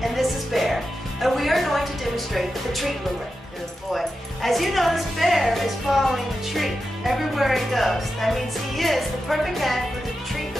and this is Bear, and we are going to demonstrate the treat lure. Good boy. As you notice, Bear is following the treat everywhere he goes. That means he is the perfect guy for the treat